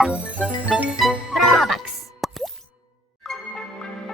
Робакс.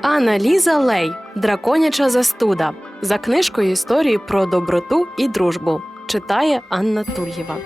Анна Ліза Лей Драконяча застуда за книжкою історії про доброту і дружбу. Читає Анна Тульєва.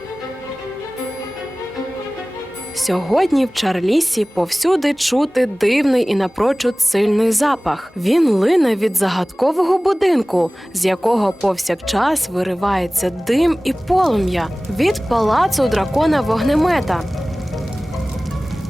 Сьогодні в Чарлісі повсюди чути дивний і напрочуд сильний запах. Він лине від загадкового будинку, з якого повсякчас виривається дим і полум'я від палацу дракона вогнемета.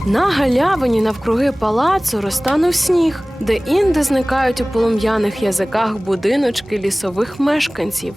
На галявині навкруги палацу розтанув сніг, де інде зникають у полум'яних язиках будиночки лісових мешканців.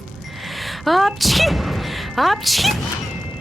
Апчхі! Апчхі!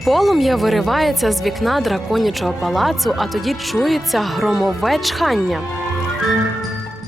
Полум'я виривається з вікна драконячого палацу, а тоді чується громове чхання.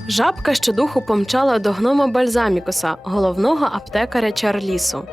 Жабка щодуху помчала до гнома Бальзамікуса, головного аптекаря Чарлісу.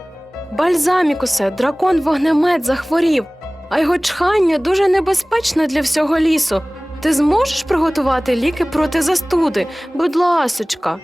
Бальзамікусе, дракон вогнемет захворів, а його чхання дуже небезпечне для всього лісу. Ти зможеш приготувати ліки проти застуди? Будь ласочка.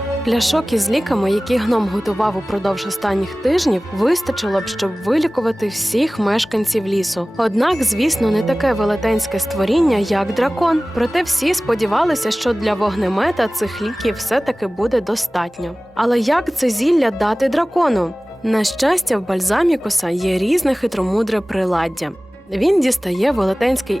Пляшок із ліками, які гном готував упродовж останніх тижнів, вистачило б, щоб вилікувати всіх мешканців лісу. Однак, звісно, не таке велетенське створіння, як дракон. Проте всі сподівалися, що для вогнемета цих ліків все-таки буде достатньо. Але як це зілля дати дракону? На щастя, в бальзамікуса є різне хитромудре приладдя. Він дістає велетенський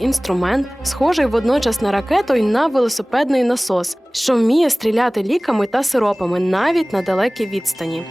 інструмент, схожий водночас на ракету й на велосипедний насос, що вміє стріляти ліками та сиропами навіть на далекій відстані.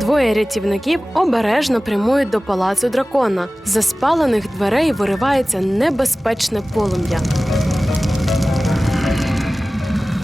Двоє рятівників обережно прямують до палацу дракона. З спалених дверей виривається небезпечне полум'я.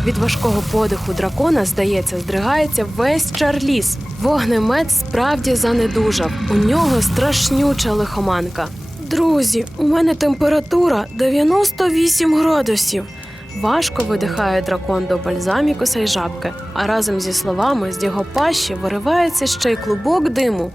Від важкого подиху дракона, здається, здригається весь чарліс. Вогнемет справді занедужав. У нього страшнюча лихоманка. Друзі, у мене температура 98 градусів. Важко видихає дракон до бальзамікуса й жабки, а разом зі словами з його пащі виривається ще й клубок диму.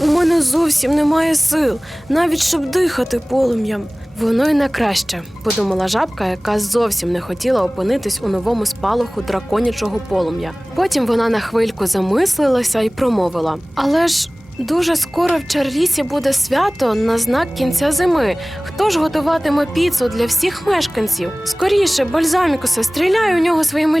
У мене зовсім немає сил, навіть щоб дихати полум'ям. Воно й на краще, подумала жабка, яка зовсім не хотіла опинитись у новому спалаху драконячого полум'я. Потім вона на хвильку замислилася і промовила: Але ж дуже скоро в Чарлісі буде свято на знак кінця зими. Хто ж готуватиме піцу для всіх мешканців? Скоріше, бальзамікусе, стріляй у нього своїми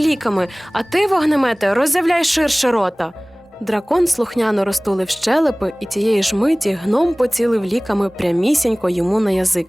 ліками, а ти, вогнемете, роззявляй ширше рота. Дракон слухняно розтулив щелепи, і тієї ж миті гном поцілив ліками прямісінько йому на язик.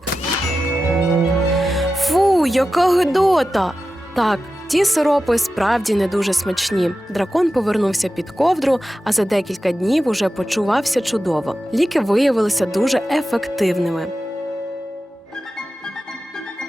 Яка гидота! Так, ті сиропи справді не дуже смачні. Дракон повернувся під ковдру, а за декілька днів уже почувався чудово. Ліки виявилися дуже ефективними.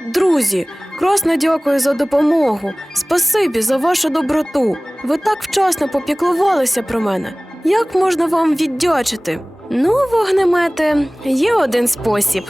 Друзі, красно дякую за допомогу. Спасибі за вашу доброту. Ви так вчасно попіклувалися про мене. Як можна вам віддячити? Ну, вогнемете, є один спосіб.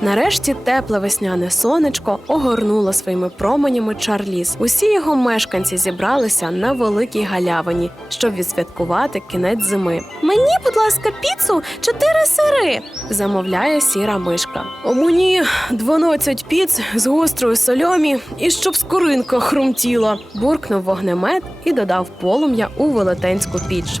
Нарешті тепле весняне сонечко огорнуло своїми променями Чарліс. Усі його мешканці зібралися на великій галявині, щоб відсвяткувати кінець зими. Мені, будь ласка, піцу чотири сири, замовляє сіра мишка. У мені 12 піц з гострою сольомі і щоб скоринка хрумтіла. Буркнув вогнемет і додав полум'я у велетенську піч.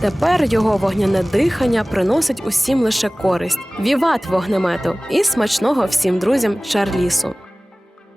Тепер його вогняне дихання приносить усім лише користь. Віват вогнемету і смачного всім друзям Чарлісу.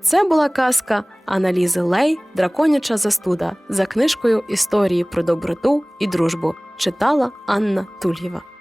Це була казка Аналізи Лей Драконяча застуда за книжкою Історії про доброту і дружбу. Читала Анна Тульєва.